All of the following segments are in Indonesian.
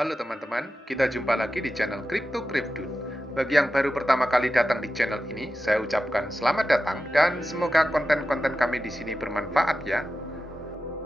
Halo teman-teman, kita jumpa lagi di channel Crypto Cryptun. Bagi yang baru pertama kali datang di channel ini, saya ucapkan selamat datang dan semoga konten-konten kami di sini bermanfaat ya.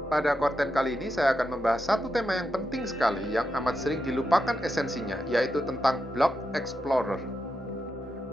Pada konten kali ini saya akan membahas satu tema yang penting sekali yang amat sering dilupakan esensinya, yaitu tentang Block Explorer.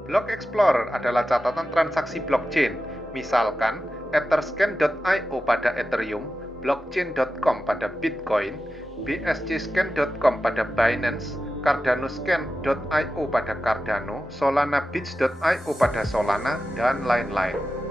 Block Explorer adalah catatan transaksi blockchain, misalkan etherscan.io pada Ethereum, blockchain.com pada Bitcoin, bscscan.com pada Binance, cardanoscan.io pada Cardano, solanabits.io pada Solana, dan lain-lain.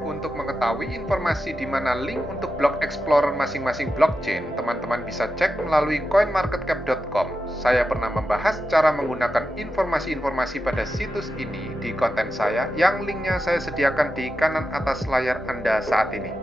Untuk mengetahui informasi di mana link untuk block explorer masing-masing blockchain, teman-teman bisa cek melalui coinmarketcap.com. Saya pernah membahas cara menggunakan informasi-informasi pada situs ini di konten saya yang linknya saya sediakan di kanan atas layar Anda saat ini.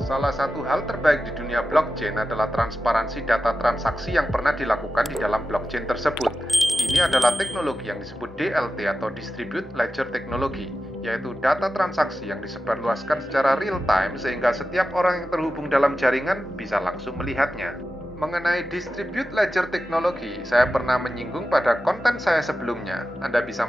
Salah satu hal terbaik di dunia blockchain adalah transparansi data transaksi yang pernah dilakukan di dalam blockchain tersebut. Ini adalah teknologi yang disebut DLT atau Distribute Ledger Technology, yaitu data transaksi yang disebarluaskan secara real time sehingga setiap orang yang terhubung dalam jaringan bisa langsung melihatnya. Mengenai Distribute Ledger Technology, saya pernah menyinggung pada konten saya sebelumnya. Anda bisa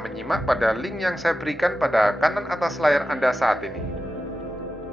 menyimak pada link yang saya berikan pada kanan atas layar Anda saat ini.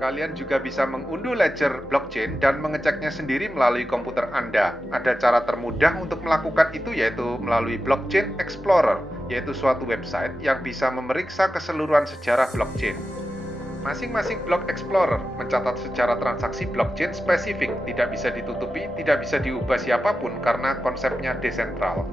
Kalian juga bisa mengunduh ledger blockchain dan mengeceknya sendiri melalui komputer Anda. Ada cara termudah untuk melakukan itu yaitu melalui Blockchain Explorer, yaitu suatu website yang bisa memeriksa keseluruhan sejarah blockchain. Masing-masing block explorer mencatat sejarah transaksi blockchain spesifik, tidak bisa ditutupi, tidak bisa diubah siapa pun karena konsepnya desentral.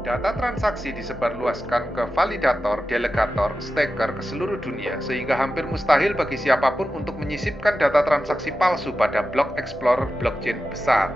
Data transaksi disebarluaskan ke validator, delegator, staker ke seluruh dunia, sehingga hampir mustahil bagi siapa pun untuk menyisipkan data transaksi palsu pada block explorer blockchain besar.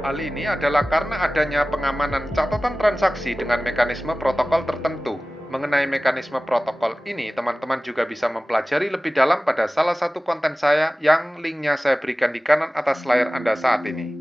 Hal ini adalah karena adanya pengamanan catatan transaksi dengan mekanisme protokol tertentu. Mengenai mekanisme protokol ini, teman-teman juga bisa mempelajari lebih dalam pada salah satu konten saya yang linknya saya berikan di kanan atas layar Anda saat ini.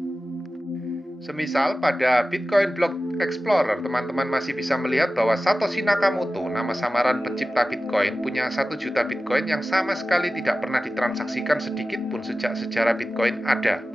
Semisal pada Bitcoin Block Explorer, teman-teman masih bisa melihat bahwa Satoshi Nakamoto, nama samaran pencipta Bitcoin, punya satu juta Bitcoin yang sama sekali tidak pernah ditransaksikan sedikit pun sejak sejarah Bitcoin ada.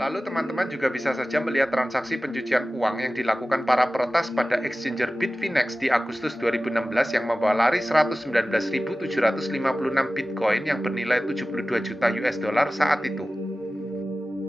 Lalu teman-teman juga bisa saja melihat transaksi pencucian uang yang dilakukan para peretas pada exchanger Bitfinex di Agustus 2016 yang membawa lari 119.756 Bitcoin yang bernilai 72 juta US dollar saat itu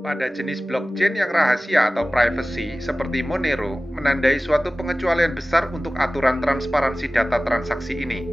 pada jenis blockchain yang rahasia atau privacy seperti Monero menandai suatu pengecualian besar untuk aturan transparansi data transaksi ini.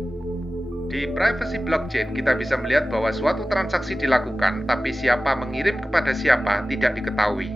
Di privacy blockchain, kita bisa melihat bahwa suatu transaksi dilakukan, tapi siapa mengirim kepada siapa tidak diketahui.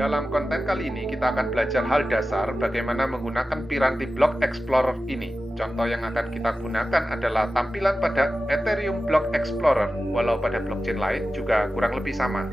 Dalam konten kali ini, kita akan belajar hal dasar bagaimana menggunakan piranti Block Explorer ini. Contoh yang akan kita gunakan adalah tampilan pada Ethereum Block Explorer, walau pada blockchain lain juga kurang lebih sama.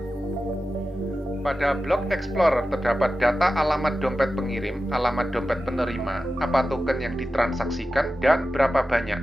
Pada Block Explorer terdapat data alamat dompet pengirim, alamat dompet penerima, apa token yang ditransaksikan, dan berapa banyak.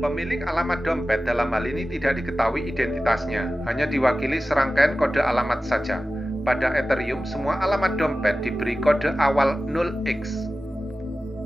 Pemilik alamat dompet dalam hal ini tidak diketahui identitasnya, hanya diwakili serangkaian kode alamat saja. Pada Ethereum, semua alamat dompet diberi kode awal 0x.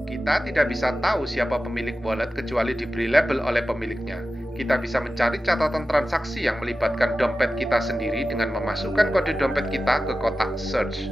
Kita tidak bisa tahu siapa pemilik wallet kecuali diberi label oleh pemiliknya kita bisa mencari catatan transaksi yang melibatkan dompet kita sendiri dengan memasukkan kode dompet kita ke kotak search.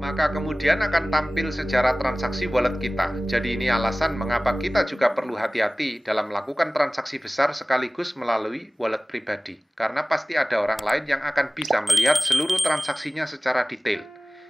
Maka kemudian akan tampil sejarah transaksi wallet kita. Jadi ini alasan mengapa kita juga perlu hati-hati dalam melakukan transaksi besar sekaligus melalui wallet pribadi. Karena pasti ada orang lain yang akan bisa melihat seluruh transaksinya secara detail.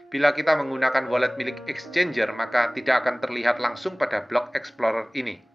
Bila kita menggunakan wallet milik exchanger, maka tidak akan terlihat langsung pada Block Explorer ini.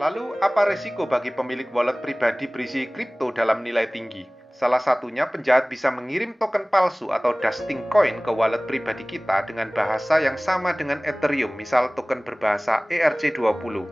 Lalu, apa resiko bagi pemilik wallet pribadi berisi kripto dalam nilai tinggi? Salah satunya penjahat bisa mengirim token palsu atau dusting coin ke wallet pribadi kita dengan bahasa yang sama dengan Ethereum, misal token berbahasa ERC20.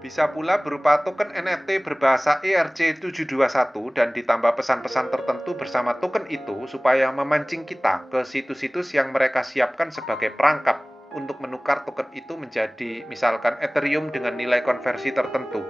Bisa pula berupa token NFT berbahasa ERC721 dan ditambah pesan-pesan tertentu bersama token itu supaya memancing kita ke situs-situs yang mereka siapkan sebagai perangkap untuk menukar token itu menjadi misalkan Ethereum dengan nilai konversi tertentu.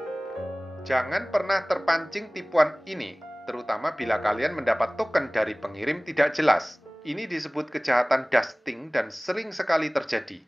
Jangan pernah terpancing tipuan ini, terutama bila kalian mendapat token dari pengirim tidak jelas. Ini disebut kejahatan dusting dan sering sekali terjadi.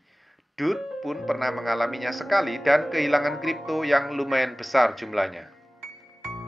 Dude pun pernah mengalaminya sekali dan kehilangan kripto yang lumayan besar jumlahnya.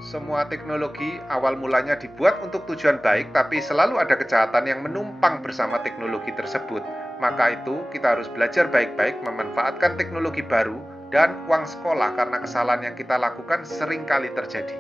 Semua teknologi awal mulanya dibuat untuk tujuan baik, tapi selalu ada kejahatan yang menumpang bersama teknologi tersebut. Maka itu, kita harus belajar baik-baik memanfaatkan teknologi baru dan uang sekolah karena kesalahan yang kita lakukan sering kali terjadi.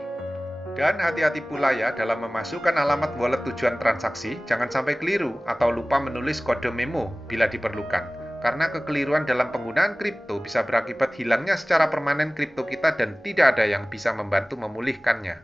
Dan hati-hati pula ya dalam memasukkan alamat wallet tujuan transaksi, jangan sampai keliru atau lupa menulis kode memo bila diperlukan karena kekeliruan dalam penggunaan kripto bisa berakibat hilangnya secara permanen kripto kita dan tidak ada yang bisa membantu memulihkannya.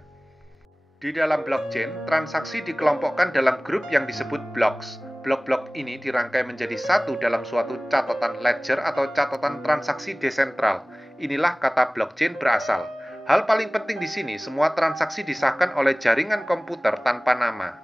Di dalam blockchain, transaksi dikelompokkan dalam grup yang disebut blocks. Blok-blok ini dirangkai menjadi satu dalam suatu catatan ledger atau catatan transaksi desentral. Inilah kata blockchain berasal. Hal paling penting di sini, semua transaksi disahkan oleh jaringan komputer tanpa nama.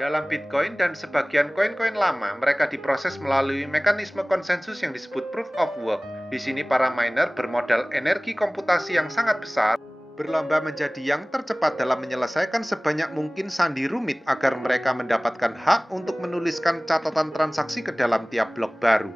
Dalam Bitcoin dan sebagian koin-koin lama, mereka diproses melalui mekanisme konsensus yang disebut proof of work. Di sini para miner bermodal energi komputasi yang sangat besar, berlomba menjadi yang tercepat dalam menyelesaikan sebanyak mungkin sandi rumit agar mereka mendapatkan hak untuk menuliskan catatan transaksi ke dalam tiap blok baru.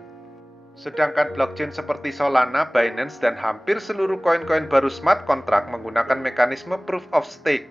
Sedangkan blockchain seperti Solana, Binance, dan hampir seluruh koin-koin baru smart contract menggunakan mekanisme proof of stake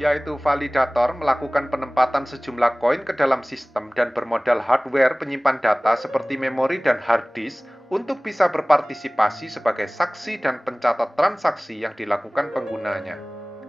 yaitu validator melakukan penempatan sejumlah koin ke dalam sistem dan bermodal hardware penyimpan data seperti memori dan hard disk untuk bisa berpartisipasi sebagai saksi dan pencatat transaksi yang dilakukan penggunanya.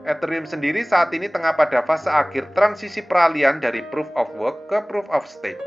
Ethereum sendiri saat ini tengah pada fase akhir transisi peralihan dari proof of work ke proof of stake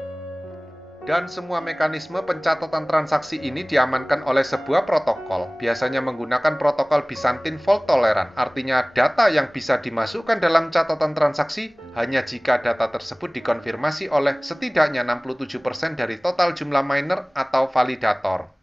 dan semua mekanisme pencatatan transaksi ini diamankan oleh sebuah protokol, biasanya menggunakan protokol Byzantine Fault Tolerant, artinya data yang bisa dimasukkan dalam catatan transaksi hanya jika data tersebut dikonfirmasi oleh setidaknya 67% dari total jumlah miner atau validator.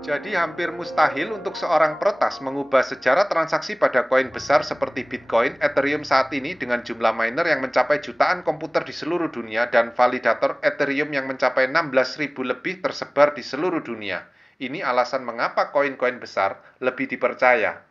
Jadi hampir mustahil untuk seorang peretas mengubah sejarah transaksi pada koin besar seperti Bitcoin, Ethereum saat ini dengan jumlah miner yang mencapai jutaan komputer di seluruh dunia dan validator Ethereum yang mencapai 16.000 lebih tersebar di seluruh dunia. Ini alasan mengapa koin-koin besar lebih dipercaya.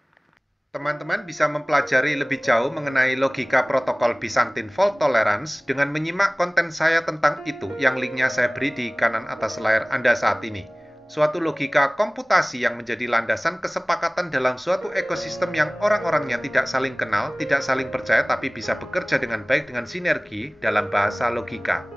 Teman-teman bisa mempelajari lebih jauh mengenai logika protokol Byzantine Fault Tolerance dengan menyimak konten saya tentang itu yang linknya saya beri di kanan atas layar Anda saat ini suatu logika komputasi yang menjadi landasan kesepakatan dalam suatu ekosistem yang orang-orangnya tidak saling kenal, tidak saling percaya, tapi bisa bekerja dengan baik dengan sinergi dalam bahasa logika.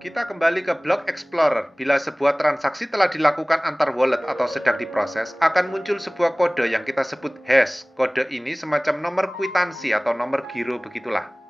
Kita kembali ke Block Explorer. Bila sebuah transaksi telah dilakukan antar wallet atau sedang diproses, akan muncul sebuah kode yang kita sebut hash. Kode ini semacam nomor kwitansi atau nomor giro begitulah.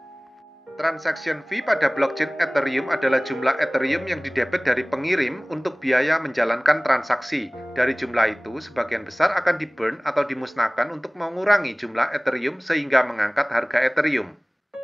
Transaction fee pada blockchain Ethereum adalah jumlah Ethereum yang didebit dari pengirim untuk biaya menjalankan transaksi. Dari jumlah itu, sebagian besar akan di-burn atau dimusnahkan untuk mengurangi jumlah Ethereum sehingga mengangkat harga Ethereum.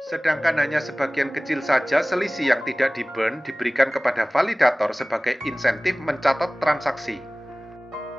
Sedangkan hanya sebagian kecil saja selisih yang tidak di-burn diberikan kepada validator sebagai insentif mencatat transaksi.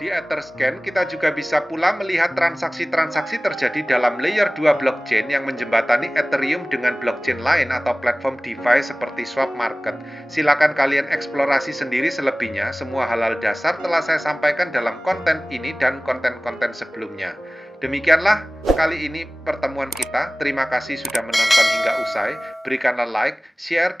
Di Etherscan, kita juga bisa pula melihat transaksi-transaksi terjadi dalam layer 2 blockchain yang menjembatani Ethereum dengan blockchain lain atau platform DeFi seperti swap market. Silakan kalian eksplorasi sendiri selebihnya, semua hal-hal dasar telah saya sampaikan dalam konten ini dan konten-konten sebelumnya. Demikianlah kali ini pertemuan kita. Terima kasih sudah menonton hingga usai. Berikanlah like, share,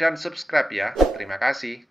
dan subscribe ya. Terima kasih.